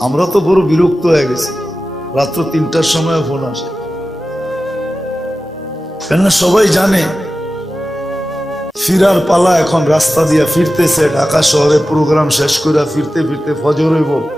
আমরা তো বড় বিরক্ত হয়ে গেছি। রাত্র তিনটার সময় ফোন আসে। কেননা সবাই জানে, ফিরার পালা এখন রাস্তা দিয়ে ফিরতেছে। ঢাকা শহরে প্রোগ্রাম শেষ করে ফিরতে ফিরতে ফজর হইব।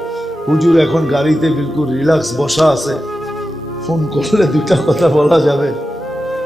হুজুর এখন গাড়িতে বিলকুল রিল্যাক্স বসা আছে। ফোন করলে দুইটা কথা বলা যাবে।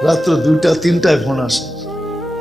রাত্র দুইটা, তিনটায় ফোন আসে।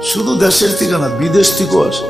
শুধু দেশের থেকে না বিদেশ থেকেও আসে।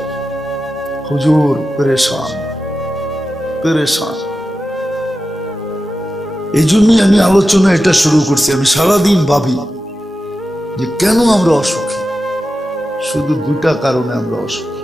হুজুর, পেরেশান। পেরেশান। এই জন্যই আমি আলোচনা এটা শুরু করছি। আমি সারাদিন ভাবি যে কেন আমরা অসুখী? শুধু দুটা কারণে আমরা অসুখী।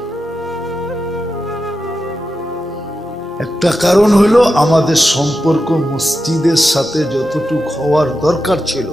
একটা কারণ হলো আমাদের সম্পর্ক মসজিদের সাথে যতটুক হওয়ার দরকার ছিল,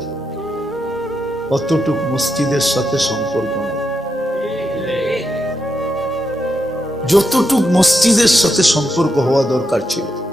অতটুক মসজিদের সাথে সম্পর্ক যতটুক মসজিদের সাথে সম্পর্ক হওয়া দরকার ছিল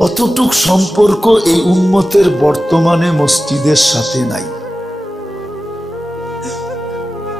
অতটুক সম্পর্ক এই উন্মতের বর্তমানে মসজিদের সাথে নাই।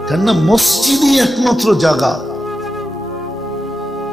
কেননা মসজিদই একমাত্র জায়গা।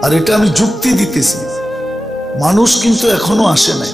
আর এটা আমি যুক্তি দিতেছি। মানুষ কিন্তু এখনও আসে নাই।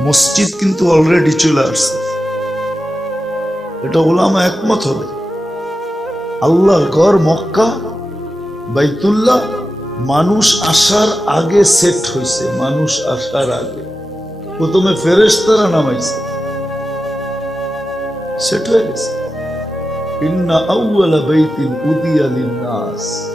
মসজিদ কিন্তু অলরেডি চলে আসছে। এটা ওলামা একমত হবে। আল্লাহর গড় মক্কা, বাইতুল্লাহ মানুষ আসার আগে সেট হয়েছে মানুষ আসার আগে। প্রথমে ফেরেশতারা নামাইছে। সেট হয়ে গেছে। ইন্না আউয়ালা বাইতিন উদিয়া লিন্নাস।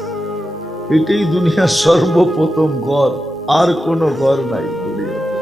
এটাই দুনিয়ার সর্বপ্রথম ঘর, আর কোনো ঘর নাই দুনিয়াতে।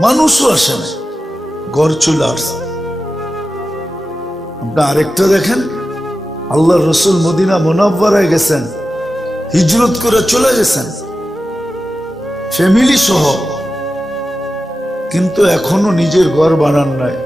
মানুষও আসে না ঘর চলে আসছে। আপনি আরেকটা দেখেন আল্লাহ রসুল মদিনা মোনাব্বারায় গেছেন। হিজরত করে চলে গেছেন। ফ্যামিলি সহ। কিন্তু এখনও নিজের ঘর বানান নাই।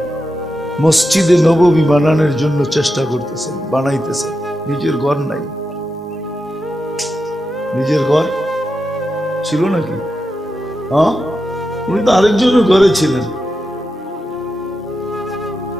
মসজিদে নববী বানানোর জন্য চেষ্টা করতেছেন, বানাইতেছেন। নিজের ঘর নাই। নিজের ঘর ছিল নাকি? হ্যাঁ? উনি তো আরেকজনের ঘরে ছিলেন।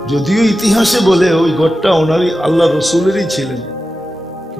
যদিও ইতিহাসে বলে ওই ঘরটা ওনারই, আল্লাহ রসুলেরই ছিলেন।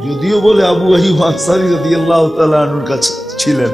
যদিও বলে আবু আহিব আনসারি যদি আল্লাহ তালুর কাছে ছিলেন,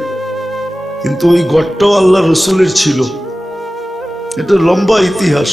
কিন্তু ওই ঘরটাও আল্লাহ রসুলের ছিল। এটা লম্বা ইতিহাস?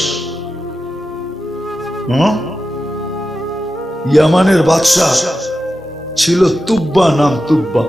ইয়ামানের বাদশাহ ছিল তুব্বা নাম তুব্বা।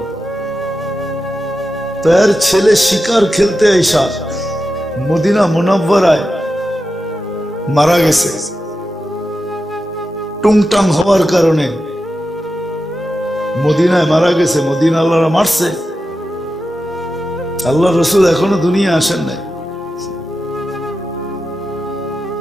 তার ছেলে শিকার খেলতে আইসা মদিনা মোনাব্বরায় মারা গেছে। টুংটাং হওয়ার কারণে মদিনায় মারা গেছে, মদিনা আল্লাহরা মারছে। আল্লাহ রসুল এখনও দুনিয়া আসেন নাই।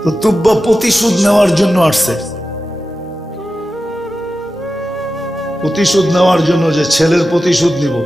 তো তুব্বা প্রতিশোধ নেওয়ার জন্য আসছে। প্রতিশোধ নেওয়ার জন্য যে ছেলের প্রতিশোধ নিব।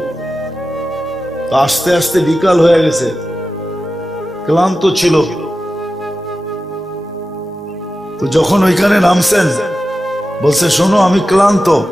আস্তে আস্তে বিকাল হয়ে গেছে। ক্লান্ত ছিল। তো যখন ওইখানে নামছেন, বলছে, শোনো, আমি ক্লান্ত।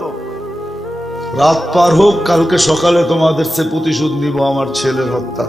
রাত পার হোক, কালকে সকালে তোমাদের সে প্রতিশোধ নিব আমার ছেলের হত্যা।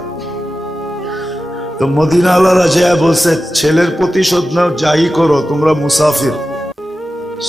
তো মদিনা আল্লাহরা যে বলছে, ছেলের প্রতিশোধ নাও, যাই করো, তোমরা মুসাফির।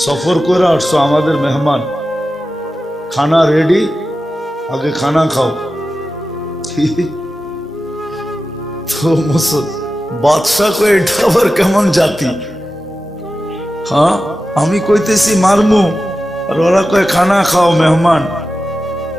সফর করে আসছো আমাদের মেহমান। খানা রেডি আগে খানা খাও। তো বাদশাহ এটা আবার কেমন জাতি? হ্যাঁ আমি কইতেছি মারমু। আর ওরা কয়, খানা খাও মেহমান।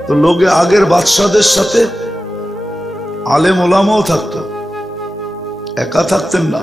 তো লোকে আগের বাদশাদের সাথে আলেম ওলামাও থাকতো। একা থাকতেন না।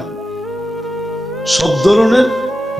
সব ধরনের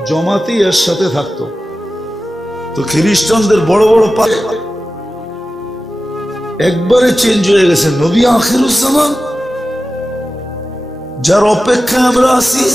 জমাতেই এর সাথে থাকতো। তো খ্রিস্টানদের বড় বড় পায়ে একবারে চেঞ্জ হয়ে গেছে। নবী আখিরুজ্জামান যার অপেক্ষায় আমরা আছি,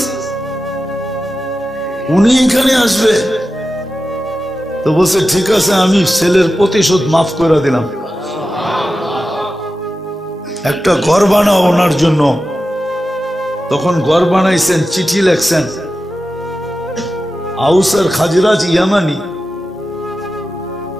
উনি এখানে আসবে। তো বলছে, ঠিক আছে, আমি ছেলের প্রতিশোধ মাফ করে দিলাম। একটা ঘর বানাও ওনার জন্য। তখন ঘর বানাইছেন, চিঠি লেখছেন আউসার খাজরাজ ইয়ামানি।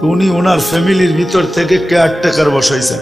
উনি ওনার ফ্যামিলির ভিতর থেকে কেয়ার কেয়ারটেকার বসাইছেন।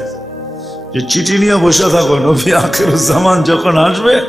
যে চিঠি নিয়ে বসে থাকো নবী আখের জামান যখন আসবে,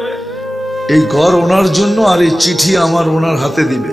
এই ঘর ওনার জন্য আর এই চিঠি আমার ওনার হাতে দিবে।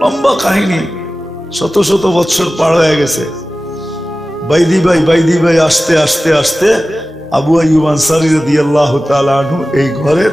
লম্বা কাহিনী। শত শত বৎসর পার হয়ে গেছে। বাইদি ভাই বাইদি ভাই আসতে আসতে আসতে আবু আইয়ুব আনসারী তাআলা আনহু এই ঘরের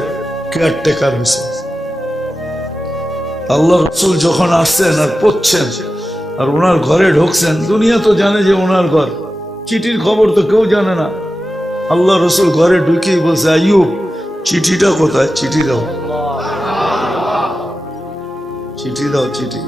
কেয়ারটেকার হয়েছে। আল্লাহ রসুল যখন আসছেন আর পড়ছেন আর ওনার ঘরে ঢুকছেন, দুনিয়া তো জানে যে ওনার ঘর। চিঠির খবর তো কেউ জানে না। আল্লাহ রসুল ঘরে ঢুকিয়ে বলছে, আইয়ুব, চিঠিটা কোথায়? চিঠি দাও। চিঠি দাও, চিঠি।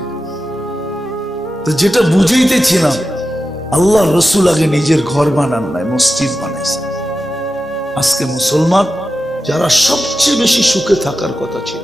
তো যেটা বুঝাইতেছিলাম আল্লাহ রসুল আগে নিজের ঘর বানান নাই, মসজিদ বানাইছে। আজকে মুসলমান যারা সবচেয়ে বেশি সুখে থাকার কথা ছিল,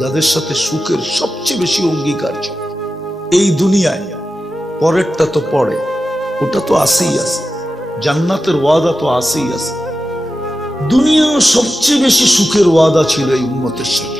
যাদের সাথে সুখের সবচেয়ে বেশি অঙ্গীকার ছিল, এই দুনিয়ায় পরেরটা তো পড়ে, ওটা তো আসেই আছে, জান্নাতের ওয়াদা তো আসেই আছে। দুনিয়াও সবচেয়ে বেশি সুখের ওয়াদা ছিল এই উম্মতের সাথে।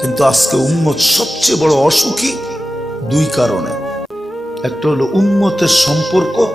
কিন্তু আজকে উম্মত সবচেয়ে বড় অসুখী দুই কারণে। একটা হলো উম্মতের সম্পর্ক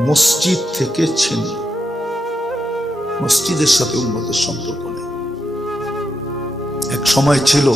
মসজিদ থেকে ছিন্ন। মসজিদের সাথে উম্মতের সম্পর্ক নেই। এক সময় ছিল,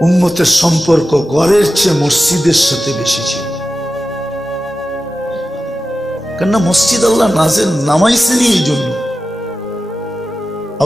উম্মতের সম্পর্ক ঘরের চেয়ে মসজিদের সাথে বেশি ছিল। কেননা মসজিদ আল্লাহ নাজেল নামাইছেনই এই জন্য।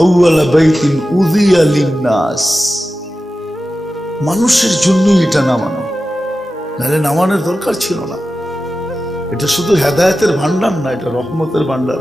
আউয়ালা বাইতিন উদিয়া লিন্নাস। মানুষের জন্যই এটা নামানো। নাহলে নামানোর দরকার ছিল না। এটা শুধু হেদায়েতের ভান্ডার না, এটা রহমতের ভান্ডার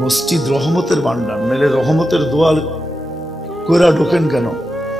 মসজিদ রহমতের ভান্ডার নাহলে রহমতের দোয়াল কইরা ঢোকেন কেন?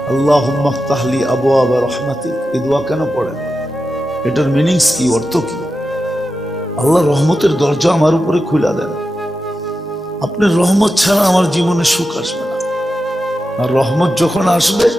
আল্লাহ তাহলি আবু আবা রহমাতি এই দোয়া কেন পড়েন? এটার মিনিংস কি, অর্থ কি? আল্লাহ রহমতের দরজা আমার উপরে খুলে দেন। আপনার রহমত ছাড়া আমার জীবনে সুখ আসবে না। আর রহমত যখন আসবে,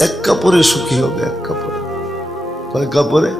এক কাপড়ে সুখী হবে এক কাপড়ে। কয় কাপড়ে?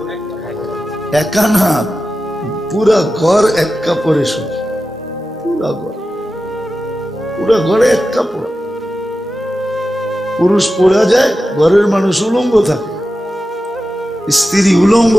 একা না, পুরা ঘর এক কাপড়ে সুখী। পুরা ঘর। পুরা ঘরে এক কাপড়। পুরুষ পড়া যায়, ঘরের মানুষ উলঙ্গ থাকে। স্ত্রী উলঙ্গ,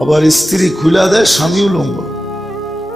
আবার স্ত্রী খুলা দেয়, স্বামী উলঙ্গ।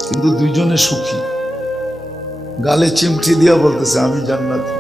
কিন্তু দুইজনে সুখী। গালে চিমটি দিয়া বলতেছে, আমি জান্নাতি।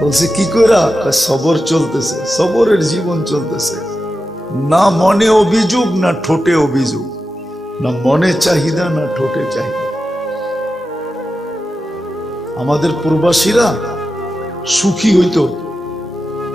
বলছে, কি কইরা? সবর চলতেছে, সবরের জীবন চলতেছে। না মনে অভিযোগ, না ঠোঁটে অভিযোগ। না মনে চাহিদা, না ঠোঁটে চাহিদা। আমাদের প্রবাসীরা সুখী হইত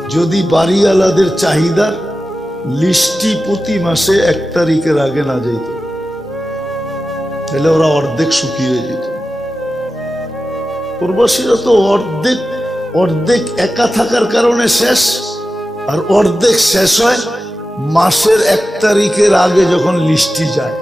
যদি বাড়িওয়ালাদের চাহিদার লিস্টি প্রতি মাসে এক তারিখের আগে না যাইত। তাহলে ওরা অর্ধেক হয়ে যেত। প্রবাসীরা তো অর্ধেক অর্ধেক একা থাকার কারণে শেষ, আর অর্ধেক শেষ হয় মাসের এক তারিখের আগে যখন লিস্টি যায়।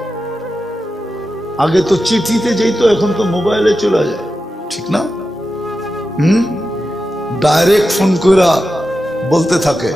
আগে তো চিঠিতে যেত, এখন তো মোবাইলে চলে যায়। ঠিক না? হুম? ডাইরেক্ট ফোন করা বলতে থাকে,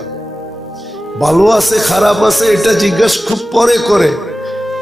ভালো আছে, খারাপ আছে? এটা জিজ্ঞাসা খুব পরে করে।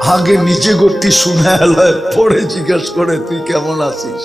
আগে নিচে গড়টি শুনে এলায় পরে জিজ্ঞাসা করে, তুই কেমন আছিস?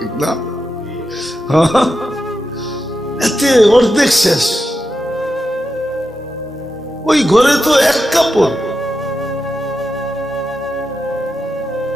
ঠিক না? এতে অর্ধেক শেষ। ওই ঘরে তো এক কাপড়।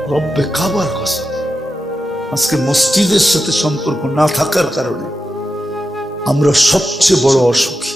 রব্বে কাবার কথা আজকে মসজিদের সাথে সম্পর্ক না থাকার কারণে আমরা সবচেয়ে বড় অসুখী।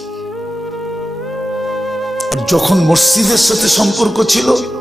আর যখন মসজিদের সাথে সম্পর্ক ছিল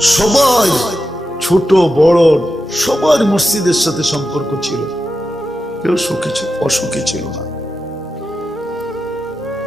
সবাই, ছোট, বড়, সবার মসজিদের সাথে সম্পর্ক ছিল। কেউ সুখী ছিল, অসুখী ছিল না।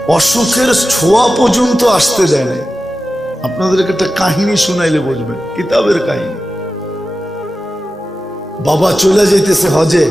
অসুখের ছোঁয়া পর্যন্ত আসতে দেয় না আপনাদেরকে একটা কাহিনী শুনাইলে বুঝবেন কিতাবের কাহিনী। বাবা চলে যেতেছে হজে,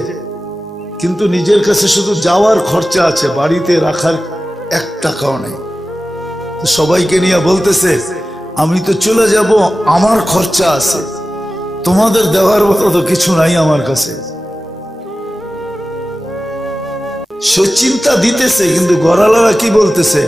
কিন্তু নিজের কাছে শুধু যাওয়ার খরচা আছে, বাড়িতে রাখার এক টাকাও নেই। সবাইকে নিয়ে বলতেছে আমি তো চলে যাব, আমার খরচা আছে। তোমাদের দেওয়ার মতো তো কিছু নাই আমার কাছে। সে চিন্তা দিতেছে, কিন্তু গড়ালারা কি বলতেছে?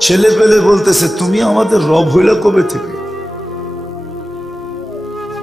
ছেলে পেলে বলতেছে, তুমি আমাদের রব হইলে কবে থেকে?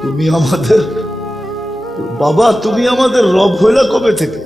তুমি আমাদের বাবা, তুমি আমাদের রব হইলা কবে থেকে?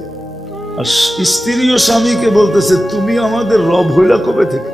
আর স্ত্রী ও স্বামীকে বলতেছে, তুমি আমাদের রব হইলা কবে থেকে?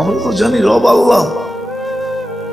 আমরা তো জানি রব আল্লাহ।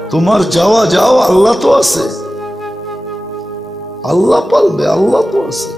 তোমার যাওয়া যাও আল্লাহ তো আছে। আল্লাহ পালবে, আল্লাহ তো আছে।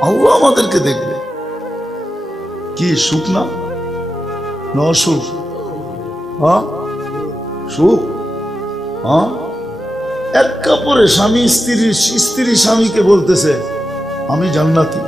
আল্লাহ আমাদেরকে দেখবে। কি, সুখ না? ন সুখ। হ্যাঁ? সুখ? হ্যাঁ? এক কাপড়ে স্বামী, স্ত্রী স্ত্রী স্বামীকে বলতেছে, আমি জান্নাতি।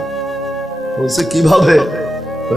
বলছে, কীভাবে?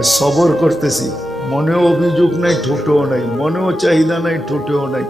সবর করতেছি। মনেও অভিযোগ নাই, ঠোঁটেও নাই। মনেও চাহিদা নাই, ঠোঁটেও নাই।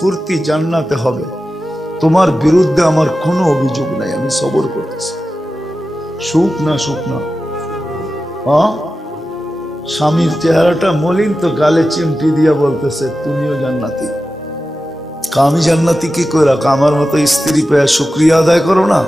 ফুর্তি জান্নাতে হবে। তোমার বিরুদ্ধে আমার কোনো অভিযোগ নাই, আমি সবর করতেছি। সুখ না সুখ না। স্বামীর চেহারাটা মলিন তো, গালে চিমটি দিয়া বলতেছে, তুমিও জান্নাতি। আমি জান্নাতি কি করে রাখো আমার মতো স্ত্রী পেয়ে শুক্রিয়া আদায় করো না?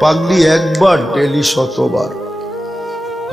পাগলি একবার, ডেলি শতবার।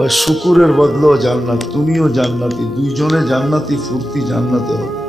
শুকুরের বদলেও জান্নাত, তুমিও জান্নাতি, দুইজনে জান্নাতি, ফুর্তি জান্নাতে হবে।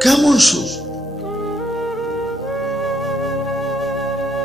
কেমন সুখ?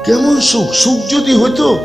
কেমন সুখ? সুখ যদি হইতো,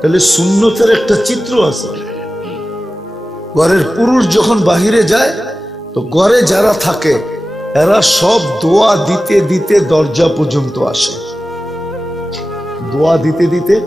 তাহলে শূন্যতের একটা চিত্র আছে। ঘরের পুরুষ যখন বাহিরে যায়, তো ঘরে যারা থাকে, এরা সব দোয়া দিতে দিতে দরজা পর্যন্ত আসে। দোয়া দিতে দিতে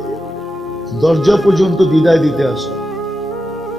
দরজা পর্যন্ত বিদায় দিতে আসে।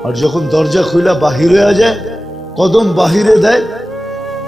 আর যখন দরজা খুলা বাহিরে যায়, কদম বাহিরে দেয়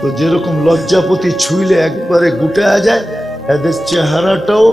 তো যেরকম লজ্জাপতি ছুইলে একবারে গুটায়া যায়, এদের চেহারাটাও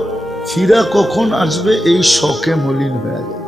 ফিরা কখন আসবে এই শখে মলিন হয়ে যায়।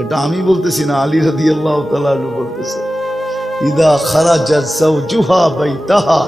এটা আমি বলতেছি না, আলী রাদি আল্লাহ তালু বলতেছে, ইদা খারাজা জাওজুহা বাইতাহা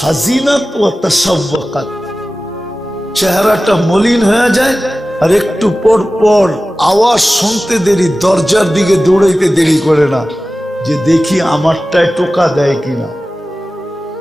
হাজিনাত ওয়া তাসাওয়াকাত চেহারাটা মলিন হয়ে যায় আর একটু পর পর আওয়াজ শুনতে দেরি, দরজার দিকে দৌড়াইতে দেরি করে না। যে দেখি আমারটায় টোকা দেয় কিনা।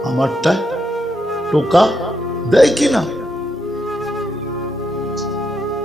আমারটায় টোকা দেয় কিনা।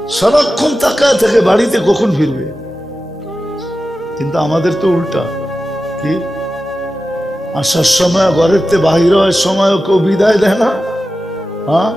সারাক্ষণ তাকায় থেকে, বাড়িতে কখন ফিরবে? কিন্তু আমাদের তো উল্টা। কি? আসার সময়, ঘরের তে বাহির হওয়ার সময় কেউ বিদায় দেয় না। হ্যাঁ?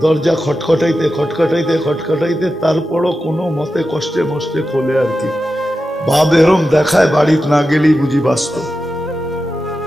দরজা খটখটাইতে খটখটাইতে খটখটাইতে, তারপরও কোনো মতে কষ্টে মষ্টে খোলে আর কি। ভাব এরম দেখায় বাড়িতে না গেলেই বুঝি বাস্তব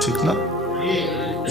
ঠিক না?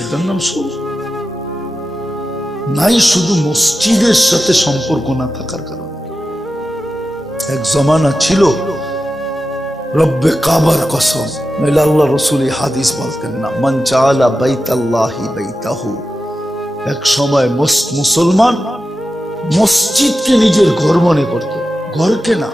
এটার নাম সুখ নাই শুধু মসজিদের সাথে সম্পর্ক না থাকার কারণে। এক জমানা ছিল, রব্বে কাবার কসম, নইলে রসুল হাদিস বলতেন না, মান চালা বাইতাল্লাহি বাইতাহু। এক সময় মুসলমান মসজিদকে নিজের ঘর মনে করত। ঘরকে না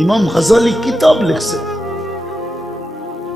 ইমাম হাজালি কিতাব লিখছে।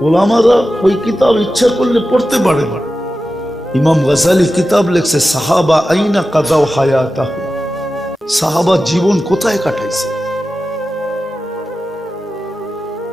ওলামারা ওই কিতাব ইচ্ছা করলে পড়তে পারে না। ইমাম গজালি কিতাব লিখছে, সাহাবা আইনা কাদাও হায়াতাহু। সাহাবা জীবন কোথায় কাটাইছে?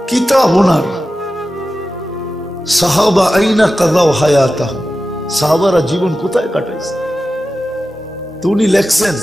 কিতাব ওনার। সাহাবা আইনা কাদাও হায়াতাহু। সাহাবারা জীবন কোথায় কাটাইছে? তো উনি লেখছেন,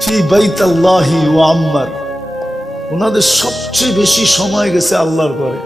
ফি বাইতাল্লাহি ওয়া আম্মার। ওনাদের সবচেয়ে বেশি সময় গেছে আল্লাহর ঘরে।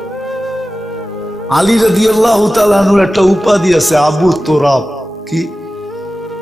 আলী রাদি আল্লাহ তালানুর একটা উপাধি আছে, আবু তোরাব। কি?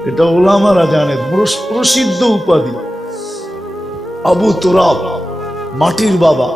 এটা ওলামারা জানে প্রসিদ্ধ উপাধি। আবু তোরাব, মাটির বাবা।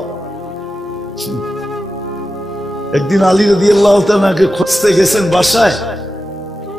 একদিন আলী রাদি আল্লাহ তালাকে খুঁজতে গেছেন বাসায়,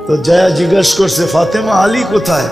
তো জয়া জিজ্ঞাসা করছে, ফাতেমা আলী কোথায়?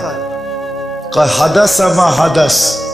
হাদাস আমা হাদাস।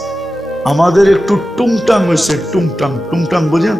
আমাদের একটু টুংটাং হয়েছে, টুংটাং টুংটাং বোঝেন?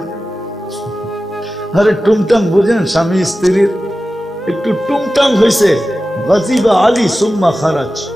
আরে টুংটাং বোঝেন, স্বামী স্ত্রীর একটু টুংটাং হয়েছে। গাজিবা আলী সুম্মা খারাজ।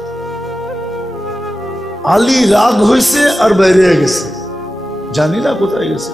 আলী রাগ হয়েছে আর বাইরে গেছে। জানি না কোথায় গেছে।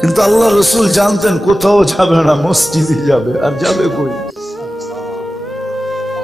কিন্তু আল্লাহ রসুল জানতেন, কোথাও যাবে না, মসজিদে যাবে, আর যাবে কই?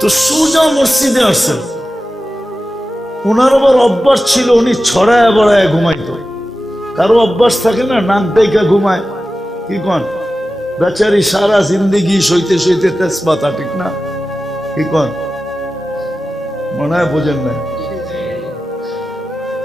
তো সোজা মসজিদে আসছেন। ওনার আবার অভ্যাস ছিল উনি ছড়ায় বড়ায় ঘুমাইতো। কারও অভ্যাস থাকে না, নাক ডাইকা ঘুমায়। কি কন? বেচারি সারা জিন্দিগি সইতে সইতে তেজপাতা ঠিক না? কি কন? মনে হয় বোঝেন না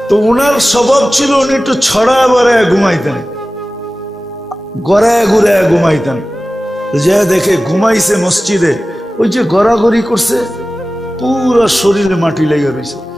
তো ওনার স্বভাব ছিল উনি একটু ছড়ায় বড়ায় ঘুমাইতেন। গড়ায় ঘুরায় ঘুমাইতেন। যে দেখে ঘুমাইছে মসজিদে, ওই যে গড়াগড়ি করছে, পুরো শরীরে মাটি লেগে রয়েছে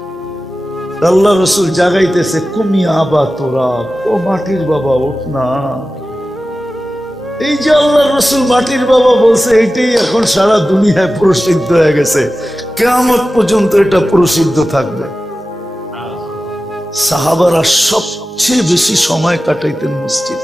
আল্লাহ রসুল জাগাইতেছে, কুমিয়া আবা তোরা, ও মাটির বাবা ওঠ না। এই যে আল্লাহ রসুল মাটির বাবা বলছে, এইটাই এখন সারা দুনিয়ায় প্রসিদ্ধ হয়ে গেছে। কেমন পর্যন্ত এটা প্রসিদ্ধ থাকবে। সাহাবারা সবচেয়ে বেশি সময় কাটাইতেন মসজিদ।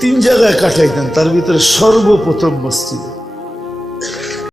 তিন জায়গায় কাটাইতেন, তার ভিতরে সর্বপ্রথম মসজিদে।